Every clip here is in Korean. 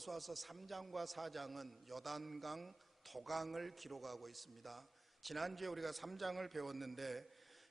여호수아서 3장과 4장은 요단강 도강을 기록하고 있습니다. 지난주에 우리가 3장을 배웠는데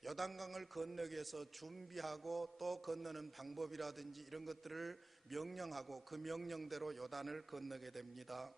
요단강을 건너기 위해서 준비하고 또 건너는 방법이라든지 이런 것들을 명령하고 그 명령대로 요단을 건너게 됩니다.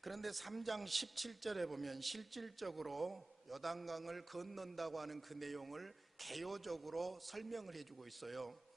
그런데 3장 17절에 보면 실질적으로 요단강을 건넌다고 하는 그 내용을 개요적으로 설명을 해주고 있어요.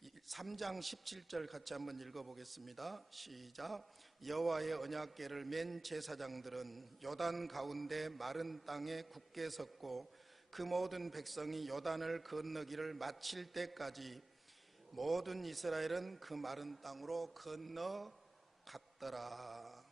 3장 17절 같이 한번 읽어보겠습니다. 시작. 여호와의 언약궤를 맨 제사장들은 요단 가운데 마른 땅에 굳게 섰고 그 모든 백성이 요단을 건너기를 마칠 때까지 모든 이스라엘은 그 마른 땅으로 건너갔더라.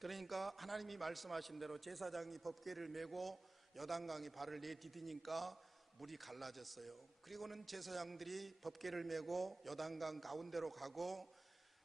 그러니까 하나님이 말씀하신 대로 제사장이 법궤를 메고 요단강에 발을 내디디니까 물이 갈라졌어요. 그리고는 제사장들이 법궤를 메고 요단강 가운데로 가고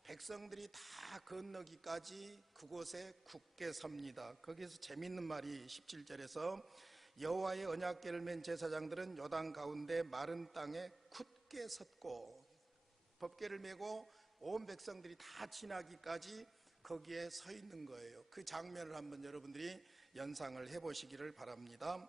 백성들이 다 건너기까지 그곳에 굳게 섭니다. 거기서 재밌는 말이 17절에서 여호와의 언약궤를 맨 제사장들은 요단 가운데 마른 땅에 굳게 섰고 법궤를 메고 온 백성들이 다 지나기까지 거기에 서 있는 거예요. 그 장면을 한번 여러분들이 연상을 해 보시기를 바랍니다.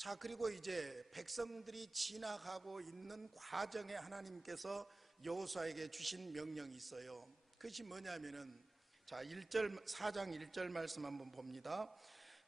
자, 그리고 이제 백성들이 지나가고 있는 과정에 하나님께서 여호수아에게 주신 명령이 있어요. 그것이 뭐냐면은 자, 1절 4장 1절 말씀 한번 봅니다.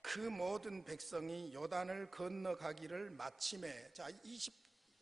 그 모든 백성이 요단을 건너가기를 마침에 자, 20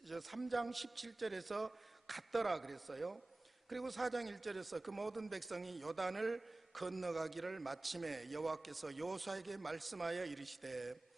3장 17절에서 갔더라 그랬어요. 그리고 4장 1절에서 그 모든 백성이 요단을 건너가기를 마침에 여호와께서 여호수아에게 말씀하여 이르시되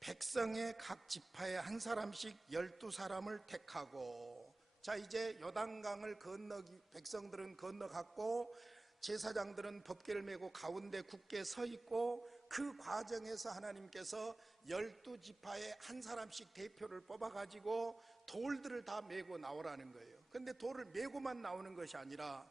백성의 각 지파에 한 사람씩 열두 사람을 택하고 자 이제 요단강을 건너기 백성들은 건너갔고 제사장들은 법궤를 메고 가운데 굳게 서 있고 그 과정에서 하나님께서 열두 지파에 한 사람씩 대표를 뽑아 가지고 돌들을 다 메고 나오라는 거예요. 근데 돌을 메고만 나오는 것이 아니라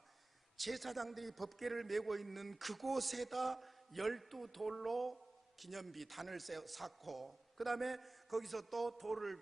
제사장들이 법궤를 메고 있는 그곳에다 열두 돌로 기념비 단을 쌓고 그 다음에 거기서 또 돌을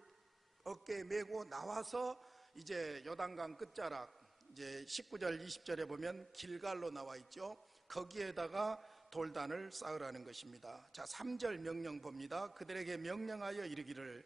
어깨에 메고 나와서 이제 요단강 끝자락 이제 19절 20절에 보면 길갈로 나와 있죠. 거기에다가 돌단을 쌓으라는 것입니다. 자 3절 명령 봅니다. 그들에게 명령하여 이르기를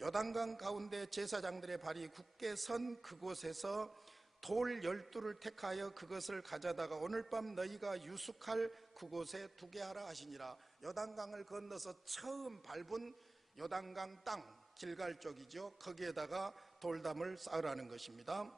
요단강 가운데 제사장들의 발이 굳게 선 그곳에서 돌 열두를 택하여 그것을 가져다가 오늘 밤 너희가 유숙할 그곳에 두게 하라 하시니라 요단강을 건너서 처음 밟은 요단강 땅 길갈 쪽이죠. 거기에다가 돌담을 쌓으라는 것입니다.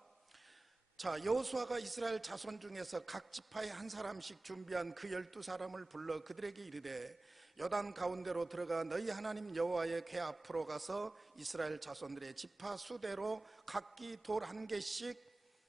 자 여호수아가 이스라엘 자손 중에서 각 지파에 한 사람씩 준비한 그 열두 사람을 불러 그들에게 이르되 요단 가운데로 들어가 너희 하나님 여호와의 궤 앞으로 가서 이스라엘 자손들의 지파 수대로 각기 돌 한 개씩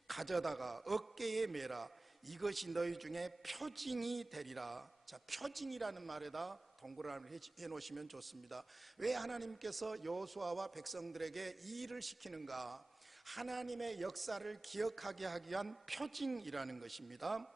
가져다가 어깨에 매라 이것이 너희 중에 표징이 되리라. 자 표징이라는 말에다 동그라미를 해 놓으시면 좋습니다. 왜 하나님께서 여호수아와 백성들에게 이 일을 시키는가? 하나님의 역사를 기억하게 하기 위한 표징이라는 것입니다.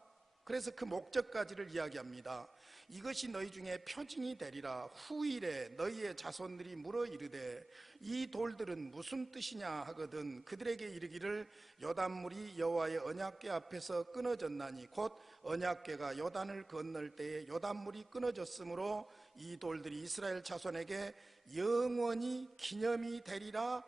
그래서 그 목적까지를 이야기합니다. 이것이 너희 중에 표징이 되리라. 후일에 너희의 자손들이 물어 이르되 이 돌들은 무슨 뜻이냐 하거든 그들에게 이르기를 요단물이 여호와의 언약궤 앞에서 끊어졌나니 곧 언약궤가 요단을 건널 때에 요단물이 끊어졌으므로 이 돌들이 이스라엘 자손에게 영원히 기념이 되리라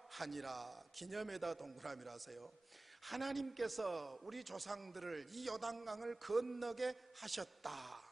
하니라. 기념에다 동그라미라세요. 하나님께서 우리 조상들을 이 요단강을 건너게 하셨다.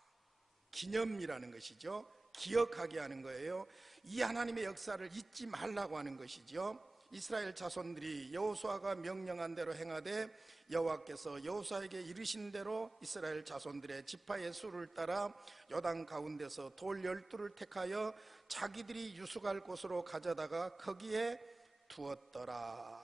기념이라는 것이죠. 기억하게 하는 거예요. 이 하나님의 역사를 잊지 말라고 하는 것이죠. 이스라엘 자손들이 여호수아가 명령한 대로 행하되 여호와께서 여호수아에게 이르신 대로 이스라엘 자손들의 지파의 수를 따라 요단 가운데서 돌 열두를 택하여 자기들이 유숙할 곳으로 가져다가 거기에 두었더라.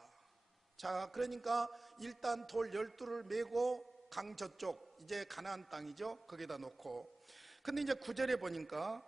자, 그러니까 일단 돌 열두를 메고 강 저쪽 이제 가나안 땅이죠. 거기다 놓고. 근데 이제 구절에 보니까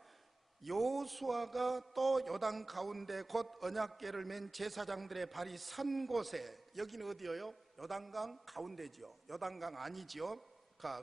여호수아가 또 요단 가운데 곧 언약궤를 맨 제사장들의 발이 선 곳에 여기는 어디예요? 요단강 가운데지요. 요단강 아니지요.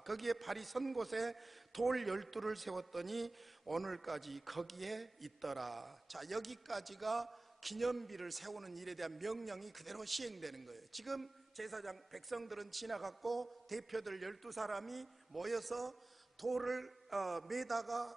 거기에 발이 선 곳에 돌 열두를 세웠더니 오늘까지 거기에 있더라. 자, 여기까지가 기념비를 세우는 일에 대한 명령이 그대로 시행되는 거예요. 지금 제사장 백성들은 지나갔고 대표들 12사람이 모여서 돌을 어, 매다가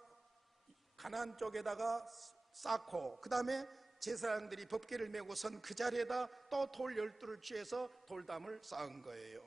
가나안 쪽에다가 쌓고 그 다음에 제사장들이 법계를 메고 선 그 자리에다 또 돌 열두를 취해서 돌담을 쌓은 거예요.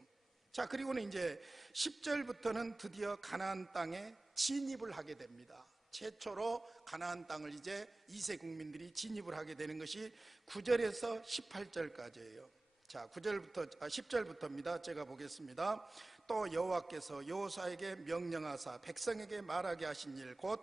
자 그리고는 이제 10절부터는 드디어 가나안 땅에 진입을 하게 됩니다. 최초로 가나안 땅을 이제 이세 국민들이 진입을 하게 되는 것이 9절에서 18절까지예요. 자, 9절부터 아, 10절부터입니다. 제가 보겠습니다. 또 여호와께서 여호수아에게 명령하사 백성에게 말하게 하신 일 곧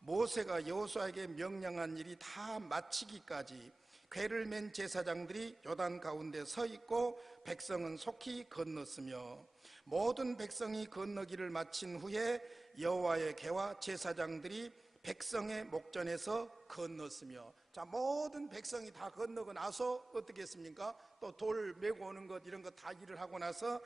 모세가 여호수아에게 명령한 일이 다 마치기까지 괴를 맨 제사장들이 요단 가운데 서 있고 백성은 속히 건넜으며 모든 백성이 건너기를 마친 후에 여호와의 개와 제사장들이 백성의 목전에서 건넜으며 자 모든 백성이 다 건너고 나서 어떻게 했습니까? 또 돌 메고 오는 것 이런 거다 일을 하고 나서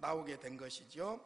나오게 된 것이죠.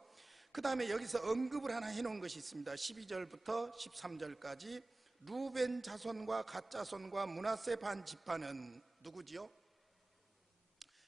그 다음에 여기서 언급을 하나 해놓은 것이 있습니다. 12절부터 13절까지 루벤 자손과 갓 자손과 문하세 반 지파는 누구지요?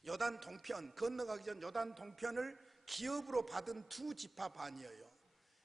여단 동편 건너가기 전 여단 동편을 기업으로 받은 두 지파 반이에요.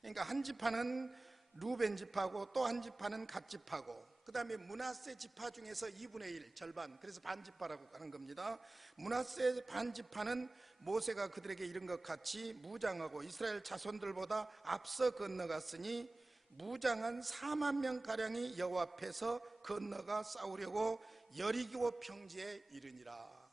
그러니까 한 지파는 루벤 지파고 또한 지파는 갓 지파고 그 다음에 문하세 지파 중에서 2분의 1 절반 그래서 반지파라고 하는 겁니다. 문하세 반지파는 모세가 그들에게 이런 것 같이 무장하고 이스라엘 자손들보다 앞서 건너갔으니 무장한 4만 명 가량이 여호와 앞에서 건너가 싸우려고 여리기오 평지에 이르니라.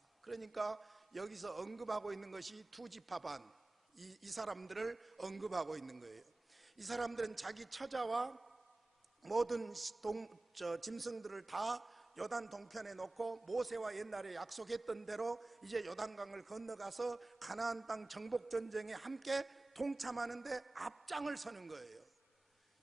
그러니까 여기서 언급하고 있는 것이 두 지파 반. 이, 이 사람들을 언급하고 있는 거예요. 이 사람들은 자기 처자와 모든 동, 저, 짐승들을 다 요단 동편에 놓고 모세와 옛날에 약속했던 대로 이제 요단강을 건너가서 가나안 땅 정복 전쟁에 함께 동참하는데 앞장을 서는 거예요.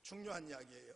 중요한 이야기예요.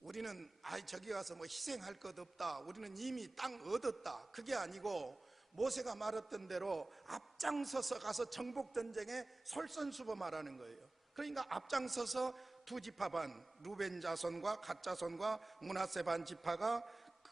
우리는 아 저기 가서 뭐 희생할 것 없다. 우리는 이미 땅 얻었다. 그게 아니고 모세가 말했던 대로 앞장서서 가서 정복 전쟁에 솔선수범하라는 거예요. 그러니까 앞장서서 두 지파 반 루벤 자손과 갓 자손과 문하세 반 지파가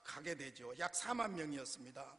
가게 되죠. 약 4만 명이었습니다.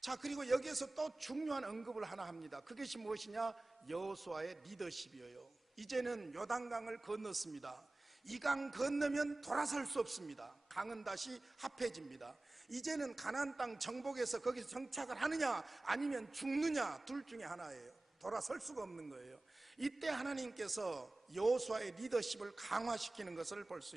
자 그리고 여기에서 또 중요한 언급을 하나 합니다. 그것이 무엇이냐? 여호수아의 리더십이에요. 이제는 요단강을 건넜습니다. 이 강 건너면 돌아설 수 없습니다. 강은 다시 합해집니다. 이제는 가나안 땅 정복해서 거기서 정착을 하느냐 아니면 죽느냐 둘 중에 하나예요. 돌아설 수가 없는 거예요. 이때 하나님께서 여호수아의 리더십을 강화시키는 것을 볼 수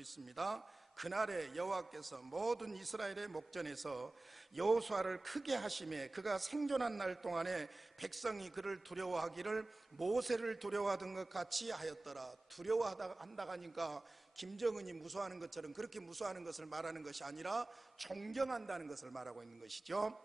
있습니다. 그날에 여호와께서 모든 이스라엘의 목전에서 여호수아를 크게 하심에 그가 생존한 날 동안에 백성이 그를 두려워하기를 모세를 두려워하던 것 같이 하였더라. 두려워하다 한다 하니까 김정은이 무서워하는 것처럼 그렇게 무서워하는 것을 말하는 것이 아니라 존경한다는 것을 말하고 있는 것이죠.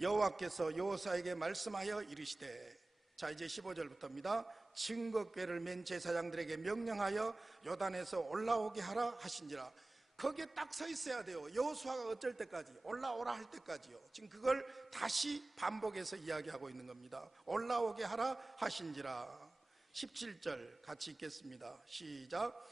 여호와께서 여호수아에게 말씀하여 이르시되 자 이제 15절부터입니다. 증거궤를 맨 제사장들에게 명령하여 요단에서 올라오게 하라 하신지라. 거기에 딱 서 있어야 돼요. 여호수아가 어쩔 때까지 올라오라 할 때까지요. 지금 그걸 다시 반복해서 이야기하고 있는 겁니다. 올라오게 하라 하신지라. 17절 같이 읽겠습니다. 시작.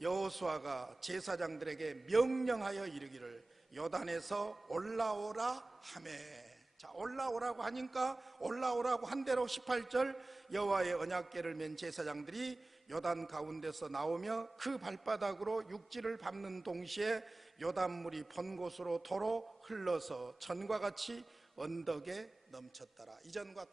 여호수아가 제사장들에게 명령하여 이르기를 요단에서 올라오라 하매 자 올라오라고 하니까 올라오라고 한 대로 18절 여호와의 언약궤를 맨 제사장들이 요단 가운데서 나오며 그 발바닥으로 육지를 밟는 동시에 요단물이 본 곳으로 도로 흘러서 전과 같이 언덕에 넘쳤더라. 이전과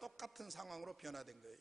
똑같은 상황으로 변화된 거예요.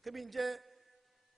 그럼 이제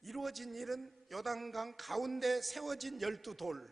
이루어진 일은 요단강 가운데 세워진 열두 돌,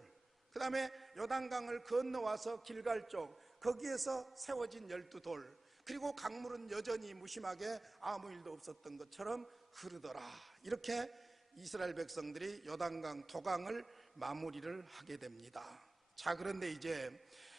그 다음에 요단강을 건너와서 길갈 쪽, 거기에서 세워진 열두 돌, 그리고 강물은 여전히 무심하게 아무 일도 없었던 것처럼 흐르더라. 이렇게 이스라엘 백성들이 요단강 도강을 마무리를 하게 됩니다. 자, 그런데 이제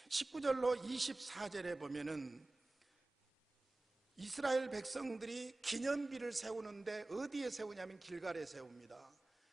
19절로 24절에 보면은 이스라엘 백성들이 기념비를 세우는데 어디에 세우냐면 길갈에 세웁니다.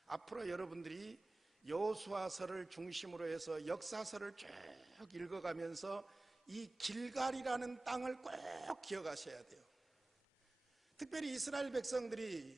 앞으로 여러분들이 여호수아서를 중심으로 해서 역사서를 쭉 읽어가면서 이 길갈이라는 땅을 꼭 기억하셔야 돼요. 특별히 이스라엘 백성들이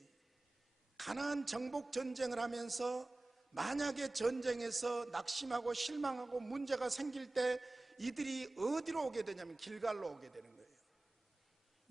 가나안 정복 전쟁을 하면서 만약에 전쟁에서 낙심하고 실망하고 문제가 생길 때 이들이 어디로 오게 되냐면 길갈로 오게 되는 거예요.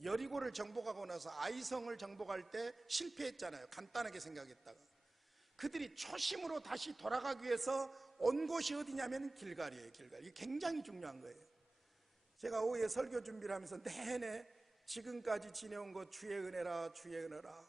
여리고를 정복하고 나서 아이성을 정복할 때 실패했잖아요. 간단하게 생각했다가. 그들이 초심으로 다시 돌아가기 위해서 온 곳이 어디냐면 길갈이에요, 길갈. 이게 굉장히 중요한 거예요. 제가 오후에 설교 준비를 하면서 내내 지금까지 지내온 것 주의 은혜라, 주의 은혜라.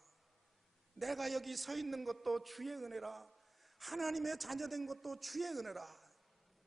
내가 여기 서 있는 것도 주의 은혜라. 하나님의 자녀된 것도 주의 은혜라.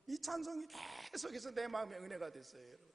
이 찬송이 계속해서 내 마음의 은혜가 됐어요, 여러분.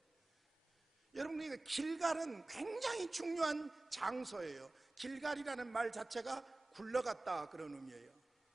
여러분, 이 길갈은 굉장히 중요한 장소예요. 길갈이라는 말 자체가 굴러갔다 그런 의미예요.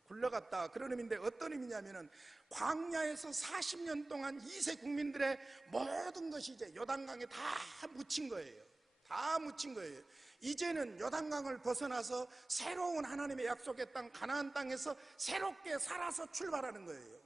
굴러갔다 그런 의미인데 어떤 의미냐면은 광야에서 40년 동안 이세 국민들의 모든 것이 이제 요단강에 다 묻힌 거예요. 다 묻힌 거예요. 이제는 요단강을 벗어나서 새로운 하나님의 약속의 땅 가나안 땅에서 새롭게 살아서 출발하는 거예요.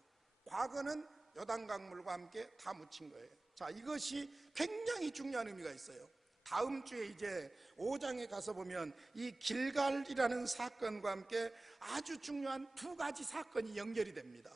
과거는 요단강물과 함께 다 묻힌 거예요. 자, 이것이 굉장히 중요한 의미가 있어요. 다음 주에 이제 5장에 가서 보면 이 길갈이라는 사건과 함께 아주 중요한 두 가지 사건이 연결이 됩니다.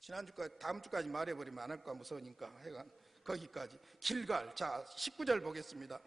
지난주까지, 다음 주까지 말해버리면 안 할까 무서우니까 해간 거기까지. 길갈. 자, 19절 보겠습니다.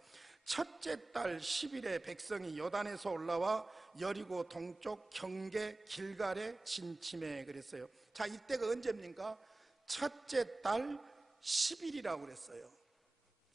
첫째 달 10일에 백성이 요단에서 올라와 여리고 동쪽 경계 길갈에 진침해 그랬어요. 자, 이때가 언제입니까? 첫째 달 10일이라고 그랬어요.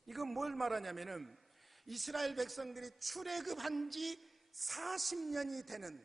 이건 뭘 말하냐면은 이스라엘 백성들이 출애굽한 지 40년이 되는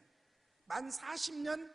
만 40년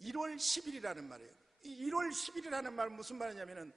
1월 10일이라는 말이에요. 이 1월 10일이라는 말 무슨 말이냐면은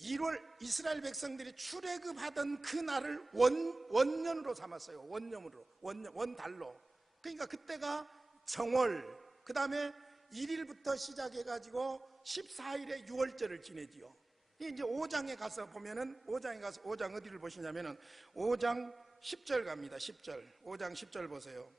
1월 이스라엘 백성들이 출애굽하던 그 날을 원 원년으로 삼았어요. 원년으로 원년 원달로. 그러니까 그때가 정월 그다음에 1일부터 시작해 가지고 14일에 6월절을 지내지요. 이제 5장에 가서 보면은 5장에 가서 5장 어디를 보시냐면은 5장 10절 갑니다. 10절. 5장 10절 보세요.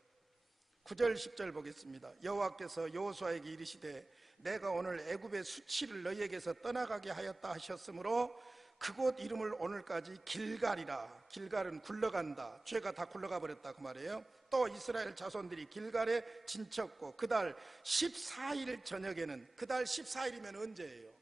9절 10절 보겠습니다. 여호와께서 여호수아에게 이르시되 내가 오늘 애굽의 수치를 너희에게서 떠나가게 하였다 하셨으므로 그곳 이름을 오늘까지 길갈이라. 길갈은 굴러간다. 죄가 다 굴러가 버렸다 그 말이에요. 또 이스라엘 자손들이 길갈에 진쳤고 그달 14일 저녁에는 그달 14일이면 언제예요?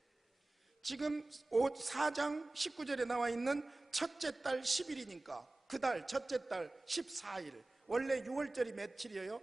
지금 4장 19절에 나와 있는 첫째 달 10일이니까 그 달 첫째 달 14일. 원래 6월절이 며칠이에요?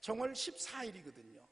정월 14일이거든요.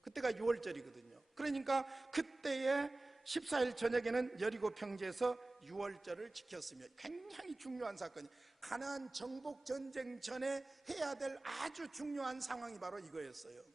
그때가 6월절이거든요. 그러니까 그때의 14일 저녁에는 여리고 평지에서 6월절을 지켰으며 굉장히 중요한 사건이 가나안 정복 전쟁 전에 해야 될 아주 중요한 상황이 바로 이거였어요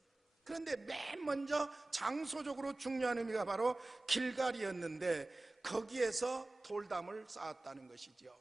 그런데 맨 먼저 장소적으로 중요한 의미가 바로 길갈이었는데 거기에서 돌담을 쌓았다는 것이죠.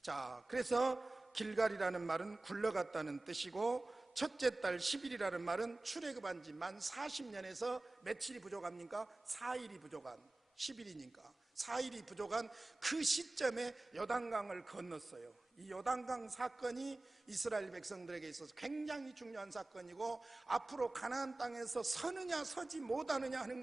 자, 그래서 길갈이라는 말은 굴러갔다는 뜻이고 첫째 달 10일이라는 말은 출애굽한 지만 40년에서 며칠이 부족합니까? 4일이 부족한 10일이니까 4일이 부족한 그 시점에 여단강을 건넜어요. 이 요단강 사건이 이스라엘 백성들에게 있어서 굉장히 중요한 사건이고 앞으로 가나안 땅에서 서느냐 서지 못하느냐 하는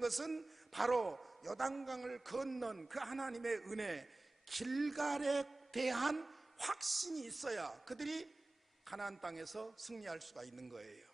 것은 바로 요단강을 건넌 그 하나님의 은혜 길갈에 대한 확신이 있어야 그들이 가나안 땅에서 승리할 수가 있는 거예요.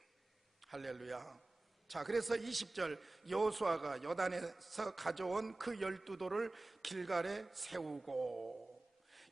할렐루야. 자, 그래서 20절 여호수아가 요단에서 가져온 그 열두 돌을 길갈에 세우고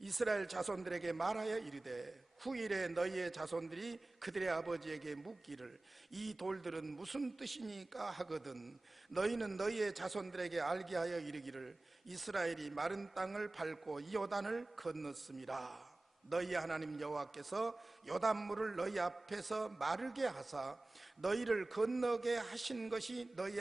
이스라엘 자손들에게 말하여 이르되 후일에 너희의 자손들이 그들의 아버지에게 묻기를 이 돌들은 무슨 뜻이니까 하거든? 너희는 너희의 자손들에게 알게 하여 이르기를 이스라엘이 마른 땅을 밟고 이 요단을 건넜습니다 너희 하나님 여호와께서 요단물을 너희 앞에서 마르게 하사 너희를 건너게 하신 것이 너희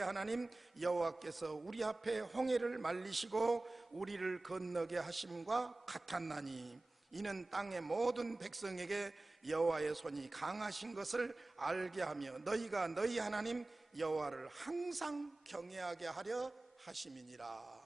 하나님 여호와께서 우리 앞에 홍해를 말리시고 우리를 건너게 하심과 같았나니 이는 땅의 모든 백성에게 여호와의 손이 강하신 것을 알게 하며 너희가 너희 하나님 여호와를 항상 경외하게 하려 하심이니라.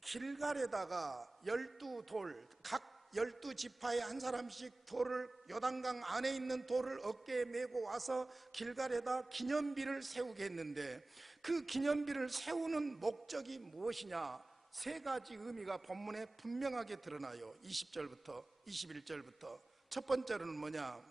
길갈에다가 열두 돌각 열두 지파의 한 사람씩 돌을 요단강 안에 있는 돌을 어깨에 메고 와서 길갈에다 기념비를 세우게 했는데 그 기념비를 세우는 목적이 무엇이냐? 세 가지 의미가 본문에 분명하게 드러나요. 20절부터 21절부터 첫 번째로는 뭐냐?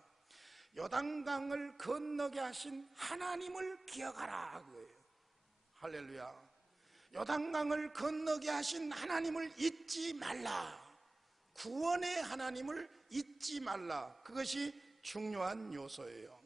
요단강을 건너게 하신 하나님을 기억하라 그거예요. 할렐루야. 요단강을 건너게 하신 하나님을 잊지 말라. 구원의 하나님을 잊지 말라. 그것이 중요한 요소예요.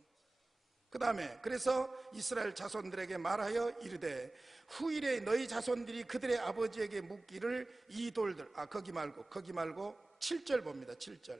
그 다음에 그래서 이스라엘 자손들에게 말하여 이르되 후일에 너희 자손들이 그들의 아버지에게 묻기를 이 돌들 아 거기 말고 거기 말고 7절 봅니다 7절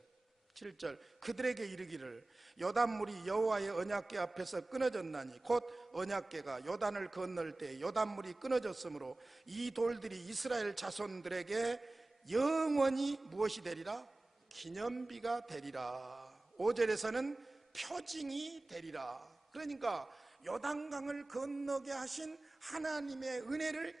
7절 그들에게 이르기를 요단물이 여호와의 언약궤 앞에서 끊어졌나니 곧 언약궤가 요단을 건널 때 요단물이 끊어졌으므로 이 돌들이 이스라엘 자손들에게 영원히 무엇이 되리라 기념비가 되리라 5절에서는 표징이 되리라 그러니까 요단강을 건너게 하신 하나님의 은혜를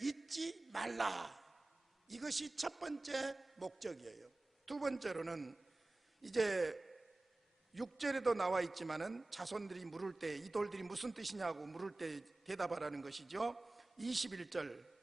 잊지 말라. 이것이 첫 번째 목적이에요. 두 번째로는 이제 6절에도 나와 있지만은 자손들이 물을 때 이 돌들이 무슨 뜻이냐고 물을 때 대답하라는 것이죠. 21절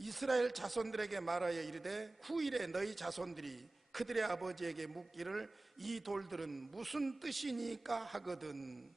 이스라엘 자손들에게 말하여 이르되 후일에 너희 자손들이 그들의 아버지에게 묻기를 이 돌들은 무슨 뜻이니까 하거든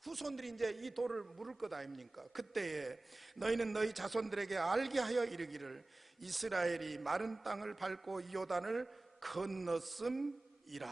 후손들이 이제 이 돌을 물을 것 아닙니까? 그때에 너희는 너희 자손들에게 알게 하여 이르기를 이스라엘이 마른 땅을 밟고 이요단을 건넜음이라.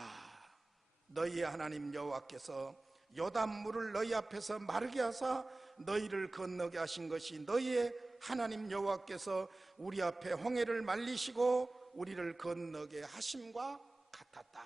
너희의 하나님 여호와께서 요단 물을 너희 앞에서 마르게 하사 너희를 건너게 하신 것이 너희의 하나님 여호와께서 우리 앞에 홍해를 말리시고 우리를 건너게 하심과 같았다.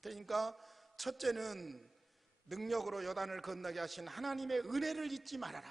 그러니까 첫째는 능력으로 요단을 건너게 하신 하나님의 은혜를 잊지 말아라.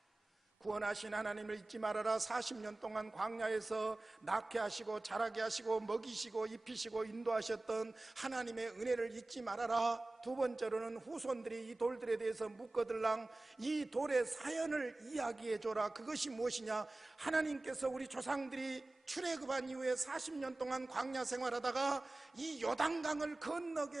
구원하신 하나님을 잊지 말아라. 40년 동안 광야에서 낳게 하시고 자라게 하시고 먹이시고 입히시고 인도하셨던 하나님의 은혜를 잊지 말아라. 두 번째로는 후손들이 이 돌들에 대해서 묻거들랑 이 돌의 사연을 이야기해 줘라. 그것이 무엇이냐? 하나님께서 우리 조상들이 출애굽한 이후에 40년 동안 광야 생활하다가 이 요단강을 건너게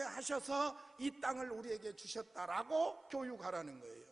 하셔서 이 땅을 우리에게 주셨다라고 교육하라는 거예요.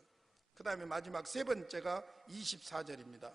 그 다음에 마지막 세 번째가 24절입니다.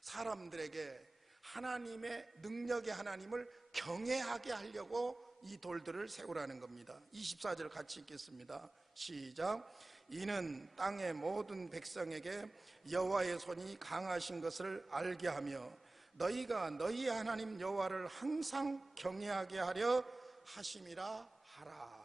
사람들에게 하나님의 능력의 하나님을 경외하게 하려고 이 돌들을 세우라는 겁니다. 24절 같이 읽겠습니다. 시작. 이는 땅의 모든 백성에게 여호와의 손이 강하신 것을 알게 하며 너희가 너희 하나님 여호와를 항상 경외하게 하려 하심이라 하라.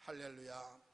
할렐루야.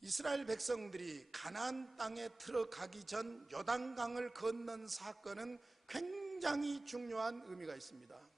이스라엘 백성들이 가나안 땅에 들어가기 전 요단강을 건넌 사건은 굉장히 중요한 의미가 있습니다.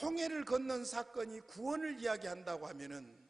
홍해를 건넌 사건이 구원을 이야기한다고 하면은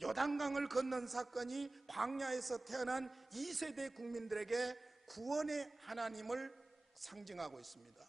요단강을 건넌 사건이 광야에서 태어난 2세대 국민들에게 구원의 하나님을 상징하고 있습니다.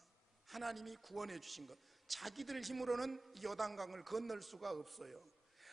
하나님이 구원해 주신 것. 자기들 힘으로는 요단강을 건널 수가 없어요.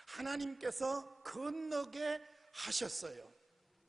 하나님께서 건너게 하셨어요.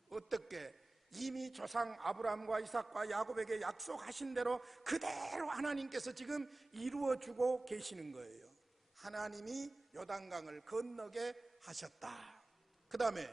어떻게? 이미 조상 아브라함과 이삭과 야곱에게 약속하신 대로 그대로 하나님께서 지금 이루어 주고 계시는 거예요. 하나님이 요단강을 건너게 하셨다. 그 다음에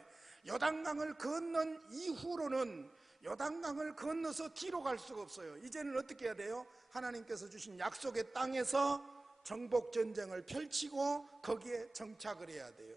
요단강을 건넌 이후로는 요단강을 건너서 뒤로 갈 수가 없어요. 이제는 어떻게 해야 돼요? 하나님께서 주신 약속의 땅에서 정복 전쟁을 펼치고 거기에 정착을 해야 돼요.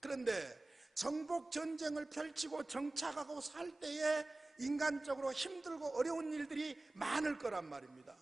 그런데 정복 전쟁을 펼치고 정착하고 살 때에 인간적으로 힘들고 어려운 일들이 많을 거란 말입니다.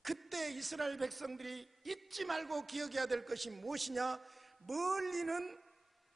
그때 이스라엘 백성들이 잊지 말고 기억해야 될 것이 무엇이냐? 멀리는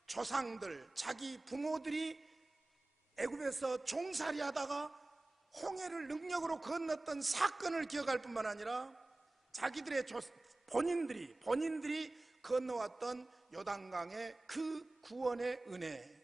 조상들, 자기 부모들이 애굽에서 종살이 하다가 홍해를 능력으로 건넜던 사건을 기억할 뿐만 아니라 자기들의 조, 본인들이 본인들이 건너왔던 요단강의 그 구원의 은혜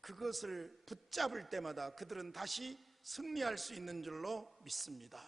그것을 붙잡을 때마다 그들은 다시 승리할 수 있는 줄로 믿습니다.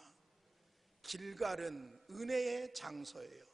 길갈은 은혜의 장소예요.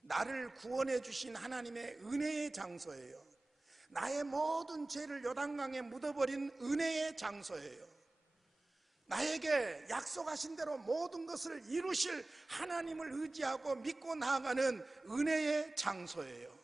나를 구원해 주신 하나님의 은혜의 장소예요. 나의 모든 죄를 요단강에 묻어버린 은혜의 장소예요. 나에게 약속하신 대로 모든 것을 이루실 하나님을 의지하고 믿고 나아가는 은혜의 장소예요.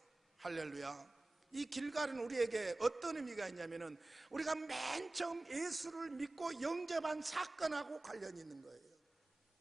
할렐루야. 이 길갈은 우리에게 어떤 의미가 있냐면은 우리가 맨 처음 예수를 믿고 영접한 사건하고 관련이 있는 거예요.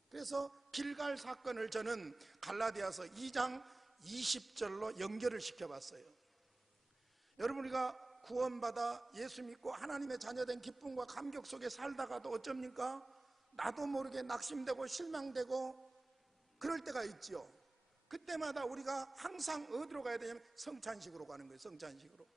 그래서 길갈 사건을 저는 갈라디아서 2장 20절로 연결을 시켜봤어요. 여러분 우리가 구원받아 예수 믿고 하나님의 자녀된 기쁨과 감격 속에 살다가도 어쩝니까? 나도 모르게 낙심되고 실망되고 그럴 때가 있지요. 그때마다 우리가 항상 어디로 가야 되냐면 성찬식으로 가는 거예요. 성찬식으로.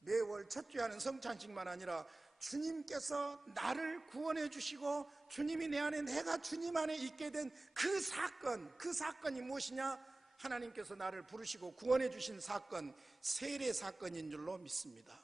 매월 첫 주에 하는 성찬식만 아니라 주님께서 나를 구원해 주시고 주님이 내 안에 내가 주님 안에 있게 된 그 사건, 그 사건이 무엇이냐? 하나님께서 나를 부르시고 구원해 주신 사건, 세례 사건인 줄로 믿습니다.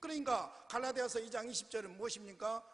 그러니까 갈라디아서 2장 20절은 무엇입니까?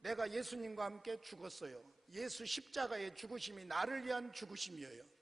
내가 예수님과 함께 죽었어요. 예수 십자가의 죽으심이 나를 위한 죽으심이에요.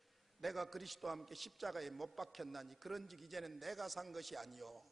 내가 그리스도와 함께 십자가에 못 박혔나니 그런즉 이제는 내가 산 것이 아니요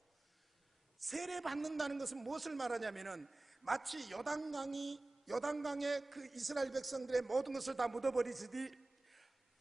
세례 받는다는 것은 무엇을 말하냐면은 마치 요단강이 요단강에 그 이스라엘 백성들의 모든 것을 다 묻어버리듯이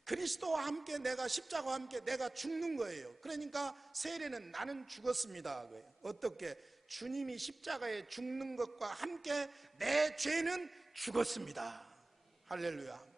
그리스도와 함께 내가 십자가와 함께 내가 죽는 거예요. 그러니까 세례는 나는 죽었습니다. 어떻게 주님이 십자가에 죽는 것과 함께 내 죄는 죽었습니다. 할렐루야.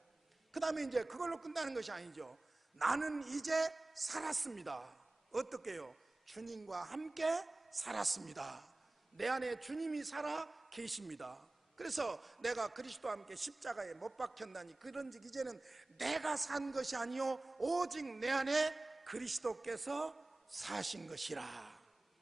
그 다음에 이제 그걸로 끝나는 것이 아니죠. 나는 이제 살았습니다. 어떻게요? 주님과 함께 살았습니다. 내 안에 주님이 살아 계십니다. 그래서 내가 그리스도와 함께 십자가에 못 박혔나니 그런즉 이제는 내가 산 것이 아니요 오직 내 안에 그리스도께서 사신 것이라.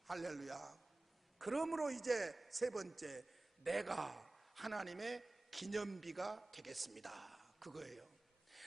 할렐루야. 그러므로 이제 세 번째 내가 하나님의 기념비가 되겠습니다. 그거예요.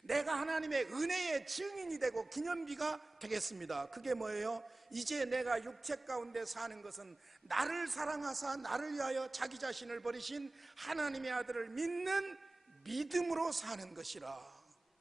내가 하나님의 은혜의 증인이 되고 기념비가 되겠습니다. 그게 뭐예요? 이제 내가 육체 가운데 사는 것은 나를 사랑하사 나를 위하여 자기 자신을 버리신 하나님의 아들을 믿는 믿음으로 사는 것이라.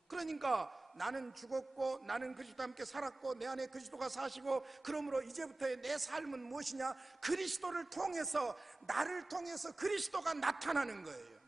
그러니까 나는 죽었고 나는 그리스도와 함께 살았고 내 안에 그리스도가 사시고 그러므로 이제부터의 내 삶은 무엇이냐? 그리스도를 통해서 나를 통해서 그리스도가 나타나는 거예요.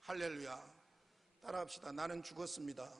할렐루야. 따라합시다. 나는 죽었습니다.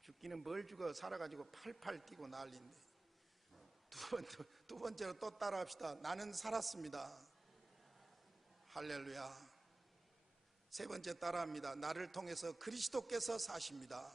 죽기는 뭘 죽어 살아가지고 팔팔 뛰고 난리인데. 두, 번, 두, 두 번째로 또 따라합시다. 나는 살았습니다. 할렐루야. 세 번째 따라합니다. 나를 통해서 그리스도께서 사십니다.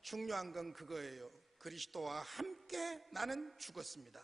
중요한 건 그거예요. 그리스도와 함께 나는 죽었습니다.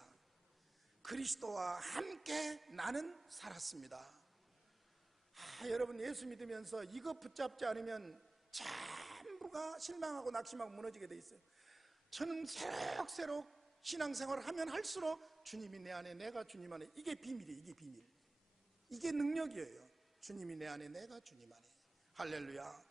그리스도와 함께 나는 살았습니다. 아, 여러분 예수 믿으면서 이거 붙잡지 않으면 전부가 실망하고 낙심하고 무너지게 돼 있어요. 저는 새록새록 신앙생활을 하면 할수록 주님이 내 안에 내가 주님 안에 이게 비밀이에요. 이게 비밀. 이게 능력이에요. 주님이 내 안에 내가 주님 안에. 할렐루야.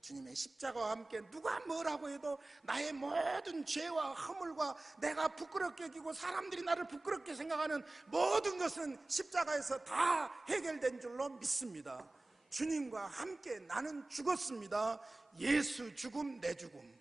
주님의 십자가와 함께 누가 뭐라고 해도 나의 모든 죄와 허물과 내가 부끄럽게 여기고 사람들이 나를 부끄럽게 생각하는 모든 것은 십자가에서 다 해결된 줄로 믿습니다. 주님과 함께 나는 죽었습니다. 예수 죽음, 내 죽음.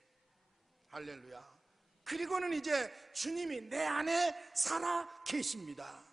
할렐루야. 그리고는 이제 주님이 내 안에 살아 계십니다.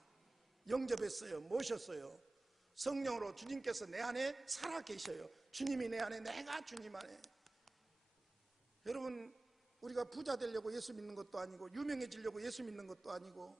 영접했어요. 모셨어요. 성령으로 주님께서 내 안에 살아 계셔요. 주님이 내 안에, 내가 주님 안에. 여러분, 우리가 부자 되려고 예수 믿는 것도 아니고, 유명해지려고 예수 믿는 것도 아니고,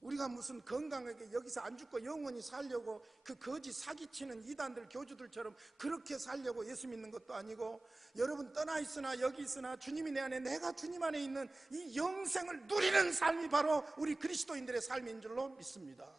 우리가 무슨 건강하게 여기서 안 죽고 영원히 살려고 그 거짓 사기치는 이단들 교주들처럼 그렇게 살려고 예수 믿는 것도 아니고 여러분 떠나 있으나 여기 있으나 주님이 내 안에 내가 주님 안에 있는 이 영생을 누리는 삶이 바로 우리 그리스도인들의 삶인 줄로 믿습니다.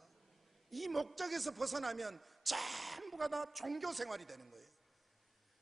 이 목적에서 벗어나면 전부가 다 종교 생활이 되는 거예요.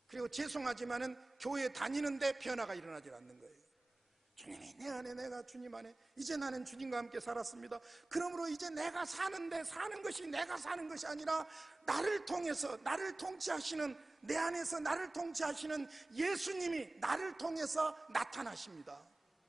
그리고 죄송하지만은 교회 다니는데 변화가 일어나질 않는 거예요. 주님이 내 안에 내가 주님 안에 이제 나는 주님과 함께 살았습니다. 그러므로 이제 내가 사는데 사는 것이 내가 사는 것이 아니라 나를 통해서 나를 통치하시는 내 안에서 나를 통치하시는 예수님이 나를 통해서 나타나십니다.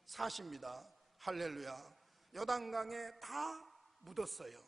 사십니다. 할렐루야. 요단강에 다 묻었어요.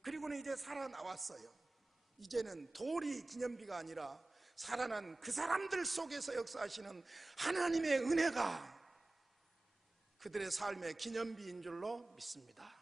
그리고는 이제 살아나왔어요. 이제는 돌이 기념비가 아니라 살아난 그 사람들 속에서 역사하시는 하나님의 은혜가 그들의 삶의 기념비인 줄로 믿습니다.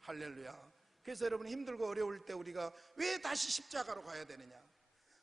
할렐루야. 그래서 여러분 힘들고 어려울 때 우리가 왜 다시 십자가로 가야 되느냐?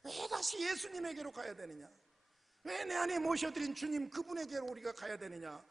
왜 다시 예수님에게로 가야 되느냐? 왜 내 안에 모셔드린 주님 그분에게로 우리가 가야 되느냐?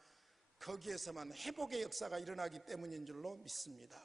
거기에서만 회복의 역사가 일어나기 때문인 줄로 믿습니다.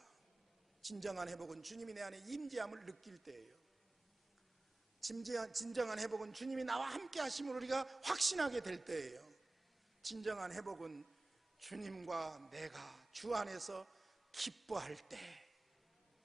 진정한 회복은 주님이 내 안에 임재함을 느낄 때예요. 진정한 회복은 주님이 나와 함께 하심을 우리가 확신하게 될 때예요. 진정한 회복은 주님과 내가 주 안에서 기뻐할 때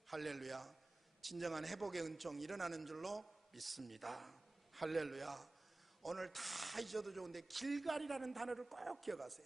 할렐루야 진정한 회복의 은총 일어나는 줄로 믿습니다 할렐루야 오늘 다 잊어도 좋은데 길갈이라는 단어를 꼭 기억하세요.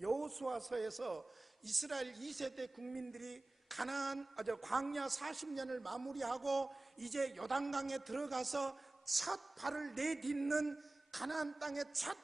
여호수아서에서 이스라엘 2세대 국민들이 가나안 아저 광야 40년을 마무리하고 이제 요단강에 들어가서 첫 발을 내딛는 가나안 땅의 첫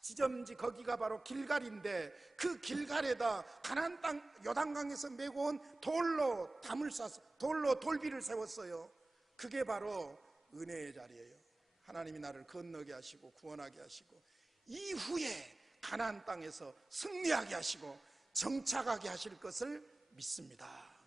지- 지점지 거기가 바로 길갈인데 그 길갈에다 가나안 땅 요단강에서 메고 온 돌로 담을 쌌어 돌로 돌비를 세웠어요. 그게 바로 은혜의 자리예요. 하나님이 나를 건너게 하시고 구원하게 하시고 이후에 가나안 땅에서 승리하게 하시고 정착하게 하실 것을 믿습니다.